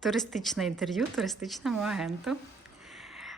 Туристичне інтерв'ю туристичному агенту.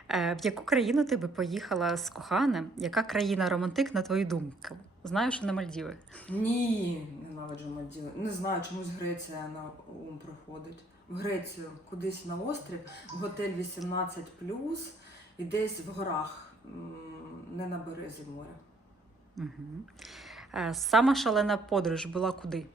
Е, В яку країну ти би поїхала з коханим? Яка країна романтик, на твою думку? Знаю, що на Мальдіви. Ні, ненавиджу Мальдіви. Не знаю, чомусь Греція на ум приходить. В Грецію кудись на острів, в готель 18 і десь в горах, не на березі моря. Угу. Сама шалена подорож була куди?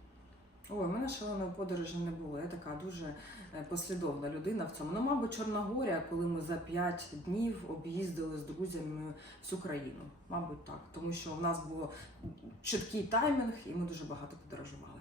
Ой, у мене шаленої подорожі не було. Я така дуже е, послідовна людина в цьому. Ну, мабуть, Чорногорія, коли ми за 5 днів об'їздили з друзями всю країну. Мабуть, так. Тому що в нас був чіткий таймінг, і ми дуже багато подорожували.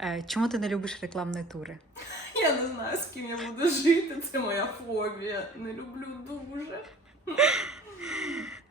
Е, Чому ти не любиш рекламні тури? Я не знаю, з ким я буду жити. Це моя фобія. Не люблю дуже.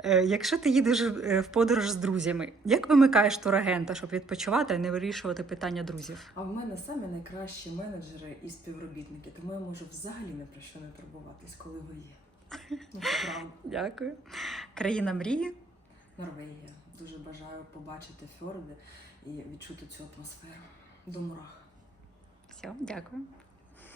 Е, Якщо ти їдеш е, в подорож з друзями, як вимикаєш турагента, щоб відпочивати, а не вирішувати питання друзів? А в мене самі найкращі менеджери і співробітники, тому я можу взагалі ні про що не турбуватись, коли ви є. Ну. Дякую. Країна мрії. Норвегія. Дуже бажаю побачити фьорди і відчути цю атмосферу до мурах. Все, дякую.